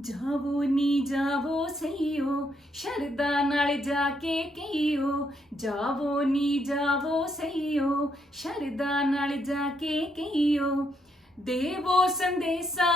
ਜਾਵੋ ਨੀ ਜਾਵੋ ਸਈਓ ਸ਼ਰਦਾ ਨਾਲ ਜਾ ਕੇ ਕਈਓ ਜਾਵੋ ਨੀ ਜਾਵੋ ਸਈਓ ਸ਼ਰਦਾ ਨਾਲ ਜਾ ਕੇ ਕਈਓ ਦੇਵੋ ਸੰਦੇਸਾ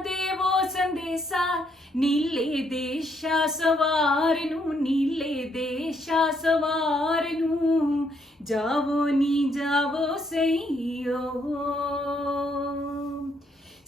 ਦੇਵੋ ਸੰਦੇਸਾ, ਨੀਲੇ ਦੇਸ਼ਾ ਸਵਾਰ ਨੂੰ, ਨੀਲੇ ਦੇਸ਼ਾ ਸਵਾਰ ਨੂੰ। ਜਾਵੋ ਨੀ ਜਾਵੋ ਸਈਓ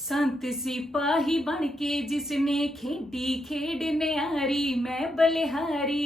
ਸੰਤ ਸਿਪਾਹੀ ਬਣ ਕੇ ਜਿਸਨੇ ਖੇਡੀ ਖੇਡ ਨਿਆਰੀ ਮੈਂ ਬਲਿਹਾਰੀ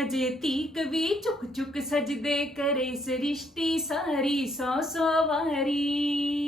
ਅਜੇ ਤੀਕ ਵੀ ਝੁਕ ਝੁਕ ਸਜਦੇ ਕਰੇ ਸ੍ਰਿਸ਼ਟੀ ਸਾਰੀ ਸੌ ਸੌ ਵਾਰੀ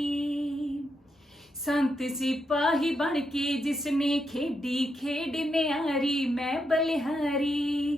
ਸੰਤ ਸਿਪਾਹੀ ਬਣ ਕੇ ਜਿਸਨੇ ਖੇਡੀ ਖੇਡ ਨਿਆਰੀ, ਮੈਂ ਬਲਿਹਾਰੀ।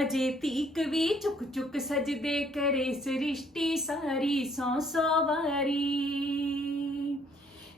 ਅਜੇ ਤੀਕ ਵੀ ਚੁੱਕ ਚੁੱਕ ਸਜਦੇ ਕਰੇ ਸ੍ਰਿਸ਼ਟੀ ਸਾਰੀ, ਸੌ ਸੌ ਵਾਰੀ।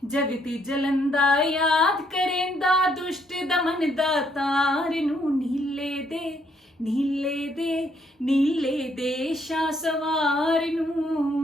ਜਗਤੀ ਜਲੰਦਾ ਯਾਦ ਕਰੇਂਦਾ, ਦੁਸ਼ਟ ਦਮਨ ਦਾ ਤਾਰ ਨੂੰ ਨੀਲੇ ਦੇ ਨੀਲੇ ਦੇ ਨੀਲੇ ਦੇ ਸ਼ਾ ਸਵਾਰ ਨੂੰ।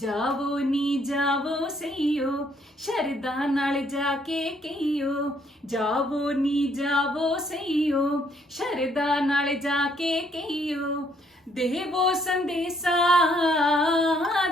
ਜਾਵੋ, ਨੀ ਜਾਵੋ ਸਈਓ ਸ਼ਰਦਾ ਨਾਲ ਜਾ ਕੇ ਕਈਓ ਜਾਵੋ, ਨੀ ਜਾਵੋ ਸਈਓ ਸ਼ਰਦਾ ਨਾਲ ਜਾ ਕੇ ਕਈਓ ਦੇਵੋ ਸੰਦੇਸਾ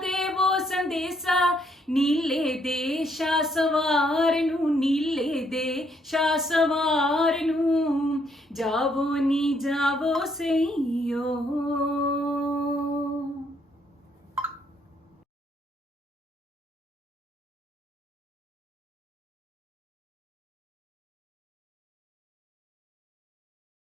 ਦੇਵੋ ਸੰਦੇਸਾ, ਨੀਲੇ ਦੇ ਸ਼ਾਸਵਾਰ ਨੂੰ, ਨੀਲੇ ਦੇ ਸ਼ਾਸਵਾਰ ਨੂੰ। ਜਾਵੋ, ਨੀ ਜਾਵੋ ਸਈਓ